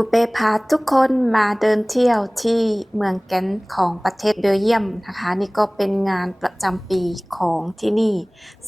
ปุเป้พาทุกคนมาเดินเที่ยวที่เมืองแกนของประเทศเบลเยียมนะคะ นี่ก็เป็นงานประจำปีของที่นี่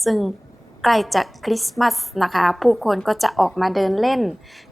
ซึ่งใกล้จะคริสต์มาสนะคะ ผู้คนก็จะออกมาเดินเล่น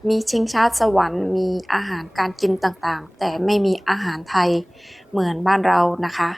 มีชิงช้าสวรรค์ มีอาหารการกินต่างๆ แต่ไม่มีอาหารไทยเหมือนบ้านเรานะคะ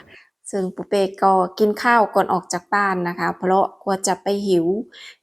ซึ่งปุเป้ก็กินข้าวก่อนออกจากบ้านนะคะ เพราะกลัวจะไปหิว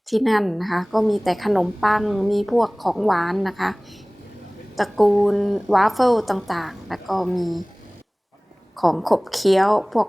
ที่นั่นนะคะ ก็มีแต่ขนมปังมีพวกของหวานนะคะ ตระกูลวาฟเฟิลต่างๆ แล้วก็มีของขบเคี้ยวพวก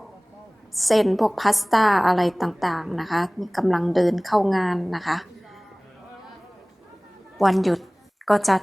เส้นพวกพาสต้าอะไรต่างๆนะคะกำลังเดินเข้างานนะคะ วันหยุดก็จะ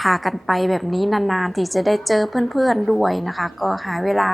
พากันไปแบบนี้นานๆ ที่จะได้เจอเพื่อนๆด้วยนะคะ ก็หาเวลา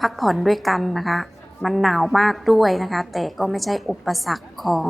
พักผ่อนด้วยกันนะคะ มันหนาวมากด้วยนะคะ แต่ก็ไม่ใช่อุปสรรคของ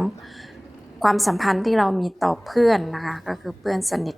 ความสัมพันธ์ที่เรามีต่อเพื่อนนะคะ ก็คือเพื่อนสนิท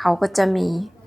เขาก็จะมี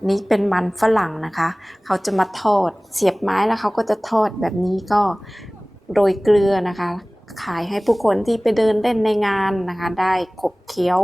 นี่เป็นมันฝรั่งนะคะ เขาจะมาทอดเสียบไม้แล้วเขาก็จะทอดแบบนี้ก็โรยเกลือนะคะ ขายให้ผู้คนที่ไปเดินเล่นในงานนะคะ ได้ขบเคี้ยว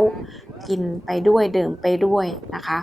กินไปด้วยดื่มไปด้วยนะคะ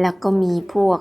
แล้วก็มีพวก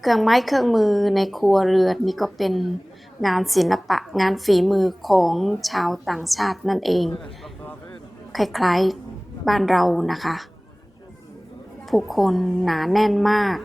เครื่องไม้เครื่องมือในครัวเรือนนี่ก็เป็นงานศิลปะงานฝีมือของชาวต่างชาตินั่นเอง คล้ายๆบ้านเรานะคะ ผู้คนหนาแน่นมาก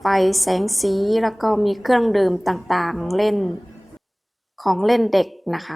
ไฟแสงสีแล้วก็มีเครื่องดื่มต่างๆเล่นของเล่นเด็กนะคะ